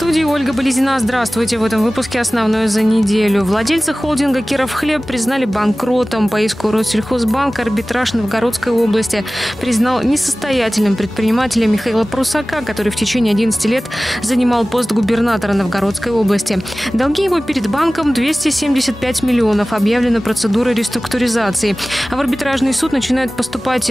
студии Ольга Болезина. Здравствуйте. В этом выпуске основное за неделю. Владельцы холдинга «Киров Хлеб» признали банкротом. По иску Россельхозбанка арбитраж Новгородской области признал несостоятельным предпринимателя Михаила Прусака, который в течение 11 лет занимал пост губернатора Новгородской области. Долги его перед банком 275 миллионов. Объявлена процедура реструктуризации. А в арбитражный суд начинают поступать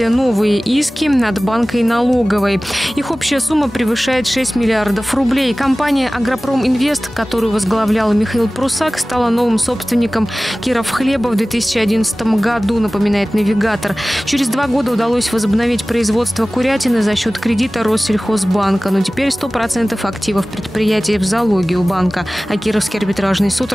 новые иски банка и налоговой. Их общая сумма превышает 6 миллиардов рублей. Компания Компания «Агропром Инвест», которую возглавлял Михаил Прусак, стала новым собственником Киров Хлеба в 2011 году, напоминает навигатор. Через два года удалось возобновить производство курятины за счет кредита Россельхозбанка. Но теперь 100% активов предприятия в залоге у банка. А Кировский арбитражный суд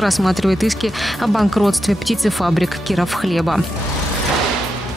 рассматривает иски о банкротстве птицефабрик Киров Хлеба.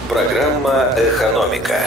Программа «Экономика».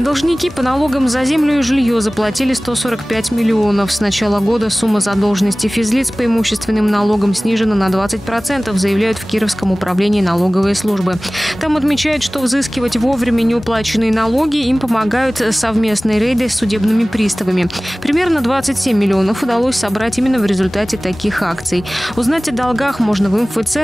Должники по налогам за землю и жилье заплатили 145 миллионов. С начала года сумма задолженности физлиц по имущественным налогам снижена на 20%, заявляют в Кировском управлении налоговой службы. Там отмечают, что взыскивать вовремя неуплаченные налоги им помогают совместные рейды с судебными приставами. Примерно 27 миллионов удалось собрать именно в результате таких акций. Узнать о долгах можно в МФЦ.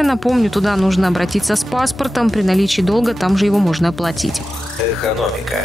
Напомню, туда нужно обратиться с паспортом. При наличии долга там же его можно оплатить. Экономика.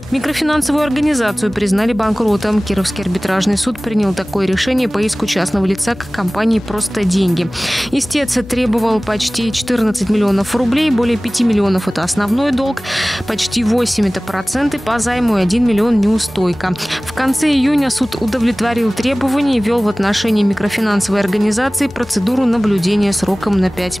Микрофинансовую организацию признали банкротом. Кировский арбитражный суд принял такое решение по иску частного лица к компании «Просто деньги». Истец требовал почти 14 миллионов рублей, более 5 миллионов – это основной долг, почти 8 – это проценты по займу и 1 миллион – неустойка. В конце июня суд удовлетворил требования и ввел в отношении микрофинансовой организации процедуру наблюдения сроком на 5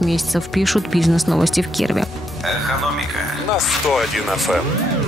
месяцев, пишут бизнес-новости в Кирове. Экономика на 101 FM.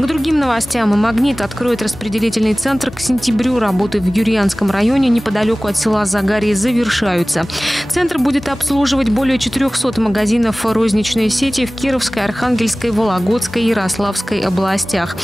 К другим новостям. «Магнит» откроет распределительный центр к сентябрю. Работы в Юрианском районе неподалеку от села Загарье завершаются. Центр будет обслуживать более 400 магазинов розничной сети в Кировской, Архангельской, Вологодской и Ярославской областях.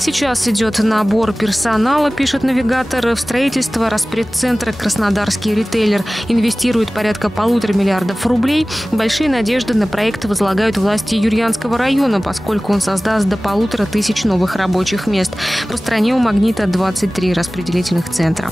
Сейчас идет набор персонала, пишет навигатор. В строительство распредцентра «Краснодарский ритейлер» инвестирует порядка полутора миллиардов рублей. Большие надежды на проект возлагают власти Юрьянского района, поскольку он создаст до полутора тысяч новых рабочих мест. По стране у «Магнита» 23 распределительных центра.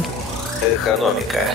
Экономика.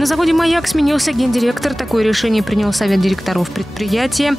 На заводе «Маяк» сменился гендиректор. Такое решение принял Совет директоров предприятия.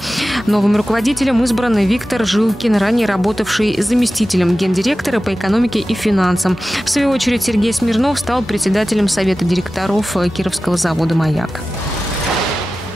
Новым руководителем избран Виктор Жилкин, ранее работавший заместителем гендиректора по экономике и финансам. В свою очередь Сергей Смирнов стал председателем Совета директоров Кировского завода «Маяк».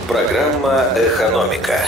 Программа «Экономика».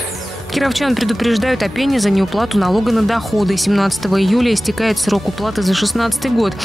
Кировчан предупреждают о пене за неуплату налога на доходы. 17 июля истекает срок уплаты за 2016 год.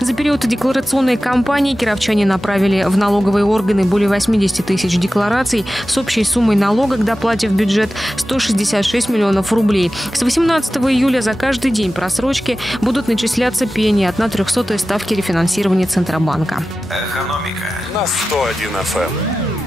За период декларационной кампании кировчане направили в налоговые органы более 80 тысяч деклараций с общей суммой налога к доплате в бюджет 166 миллионов рублей. С 18 июля за каждый день просрочки будут начисляться пени от на 300 ставки рефинансирования Центробанка. Экономика на 101 FM.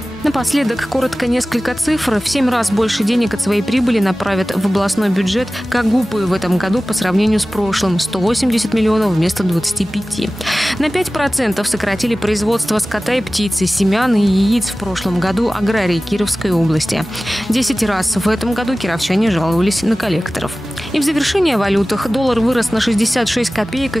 Напоследок, коротко несколько цифр. В семь раз больше денег от своей прибыли направят в областной бюджет Кагупы в этом году по сравнению с прошлым – 180 миллионов вместо 25. На 5% сократили производство скота и птицы, семян и яиц в прошлом году аграрии Кировской области. Десять раз в этом году кировчане жаловались на коллекторов. И в завершение о валютах. Доллар вырос на 66 копеек и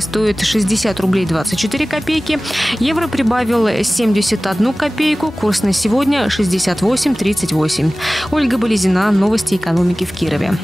стоит 60 рублей 24 копейки. Евро прибавил 71 копейку. Курс на сегодня 68.38. Ольга Болезина. Новости экономики в Кирове.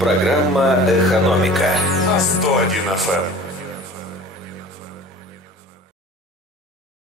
Программа «Экономика» на 101 FM.